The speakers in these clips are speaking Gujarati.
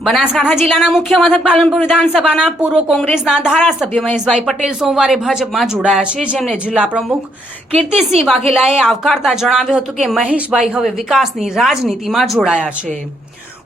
બનાસકાંઠા જિલ્લાના મુખ્ય મથક પાલનપુર વિધાનસભાના પૂર્વ કોંગ્રેસના ધારાસભ્ય મહેશભાઈ પટેલ સોમવારે ભાજપમાં જોડાયા છે. જેમને જિલ્લા પ્રમુખ કીર્તિસિંહ વાઘેલાએ આવકારતા જણાવ્યું હતું કે મહેશભાઈ હવે વિકાસની રાજનીતિમાં જોડાયા છે.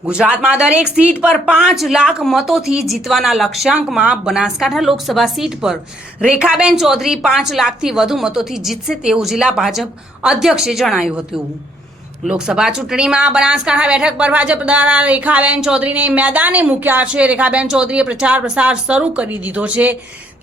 ગુજરાતમાં દરેક સીટ પર પાંચ લાખ મતોથી જીતવાના લક્ષ્યાંકમાં બનાસકાંઠા લોકસભા સીટ પર રેખાબેન ચૌધરી પાંચ લાખથી વધુ મતોથી જીતશે તેવું જિલ્લા ભાજપ અધ્યક્ષે જણાવ્યું હતું. લોકસભા ચૂંટણીમાં બનાસકાંઠા બેઠક પર ભાજપ દ્વારા રેખાબેન ચૌધરીને મેદાને મૂક્યા છે. રેખાબેન ચૌધરીએ પ્રચાર પ્રસાર શરૂ કરી દીધો છે.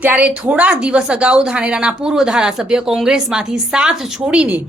ત્યારે થોડા દિવસ અગાઉ ધાનેરાના પૂર્વ ધારાસભ્ય કોંગ્રેસમાંથી સાથ છોડીને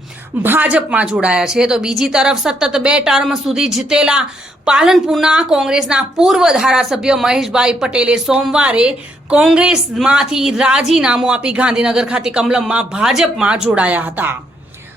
ભાજપમાં જોડાયા છે. તો બીજી તરફ સતત બે ટર્મ સુધી જીતેલા પાલનપુરના કોંગ્રેસના પૂર્વ ધારાસભ્ય મહેશભાઈ પટેલે સોમવારે કોંગ્રેસમાંથી રાજીનામું આપી ગાંધીનગર ખાતે કમલમમાં ભાજપમાં જોડાયા હતા.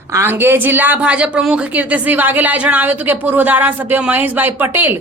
આ અંગે જિલ્લા ભાજપ પ્રમુખ કીર્તિસિંહ વાઘેલાએ જણાવ્યું હતું કે પૂર્વ ધારાસભ્ય મહેશભાઈ પટેલ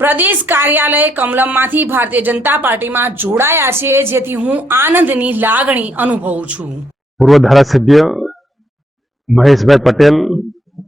પ્રદેશ કાર્યાલય કમલમમાંથી ભારતીય જનતા પાર્ટીમાં જોડાયા છે, જેથી હું આનંદની લાગણી અનુભવું છું. પૂર્વ ધારાસભ્ય મહેશભાઈ પટેલ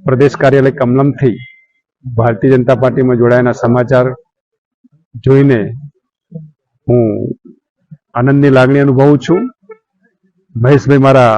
પ્રદેશ કાર્યાલય કમલમથી ભારતીય જનતા પાર્ટીમાં જોડાયાના સમાચાર જોઈને હું આનંદની લાગણી અનુભવું છું. મહેશભાઈ મારા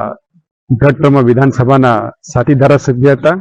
ગઢમાં વિધાનસભાના સાથી ધારાસભ્ય હતા.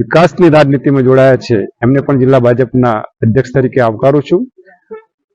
વિકાસની રાજનીતિમાં જોડાયા છે. એમને પણ જિલ્લા ભાજપના અધ્યક્ષ તરીકે આવકારું છું.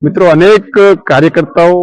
મિત્રો અનેક કાર્યકર્તાઓ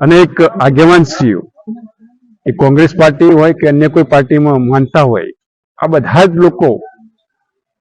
અનેક આગેવાનશ્રીઓ એ કોંગ્રેસ પાર્ટી હોય કે અન્ય કોઈ પાર્ટીમાં માનતા હોય આ બધા જ લોકો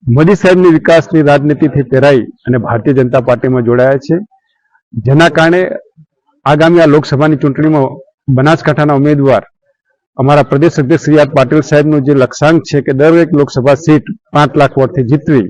મોદી સાહેબની વિકાસની રાજનીતિથી પેરાઈ અને ભારતીય જનતા પાર્ટીમાં જોડાયા છે. જેના કારણે આગામી આ લોકસભાની ચૂંટણીમાં બનાસકાંઠાના ઉમેદવાર અમારા પ્રદેશ અધ્યક્ષ શ્રી આર પાટીલ સાહેબનું જે લક્ષ્યાંક છે કે દરેક લોકસભા સીટ પાંચ લાખ વોટથી જીતવી,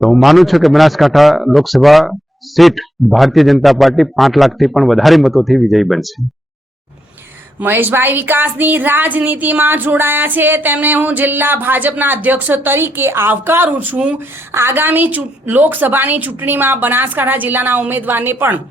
તો હું માનું છું કે બનાસકાંઠા લોકસભા સીટ ભારતીય જનતા પાર્ટી પાંચ લાખથી પણ વધારે મતોથી વિજયી બનશે. મહેશભાઈ વિકાસની રાજનીતિમાં જોડાયા છે. તેમને હું જિલ્લા ભાજપના અધ્યક્ષ તરીકે આવકારું છું. આગામી લોકસભાની ચૂંટણીમાં બનાસકાંઠા જિલ્લાના ઉમેદવારને પણ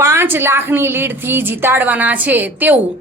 પાંચ લાખની લીડથી જીતાડવાના છે. તેવું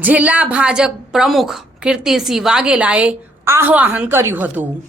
જિલ્લા ભાજપ પ્રમુખ કીર્તિસિંહ વાઘેલાએ આહ્વાન કર્યું હતું.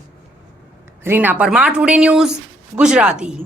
Reena Parmar today news Gujarati.